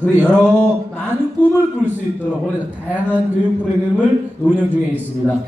그리고 여러 많은 꿈을 꿀 수 있도록 올해 다양한 교육 프로그램을 운영 중에 있습니다.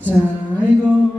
자, 아이고.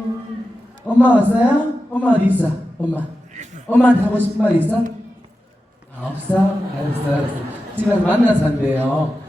엄마 왔어요? 엄마 어디 있어? 엄마. 엄마한테 하고 싶은 말 있어? 아, 없어? 알았어, 알았어. 가서 만나서 한대요.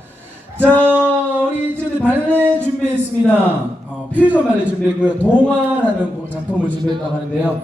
자, 우리 지금 발레 준비했습니다. 어, 퓨전 발레 준비했고요. 동화라는 그 작품을 준비했다고 하는데요.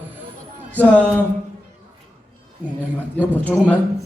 자, 음, 여기만, 옆으로 조금만.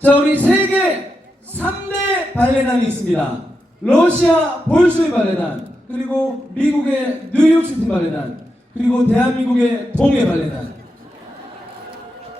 자, 우리 세계 3대 발레단이 있습니다. 러시아 볼쇼이 발레단, 그리고 미국의 뉴욕시티 발레단, 그리고 대한민국의 동해 발레단.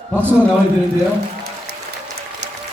박수가 나와야 되는데요.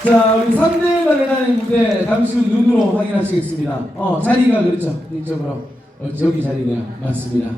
자, 우리 3대 발레단의 무대 잠시 후 눈으로 확인하시겠습니다. 어, 자리가 그렇죠. 이쪽으로. 어, 여기 자리네요. 맞습니다.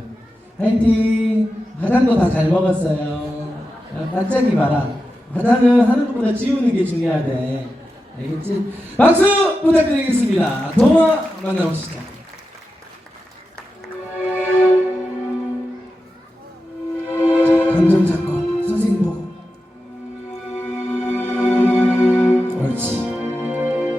화이팅! 화장도 다 잘 먹었어요. 아, 반짝이 마라. 화장은 하는 것보다 지우는 게 중요하대. 알겠지? 박수 부탁드리겠습니다. 동화 만나보시죠.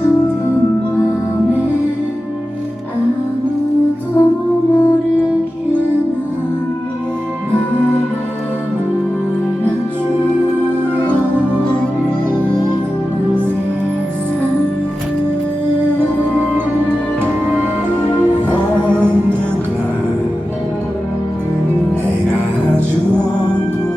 잠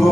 기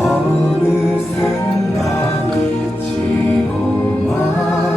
어느새 나 잊지도 말았죠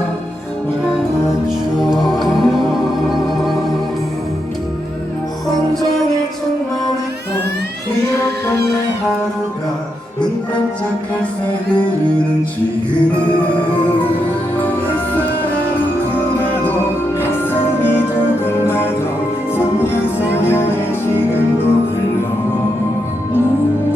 혼전히 충만했던 길었던 내 하루가 눈 반짝할 새그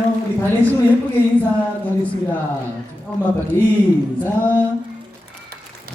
잠깐만요. 우리 발레식으로 예쁘게 인사하겠습니다. 엄마 아빠께 인사.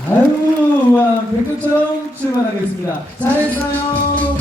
아유, 와, 백금처럼 출발하겠습니다. 잘했어요.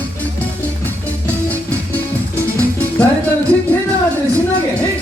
잘했다는 칭찬하자마자 신나게. 에이!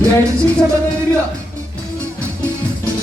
우리 아이들 칭찬받아야 됩니다.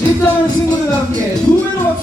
1등하는 친구들과 함께 두 배로 박수.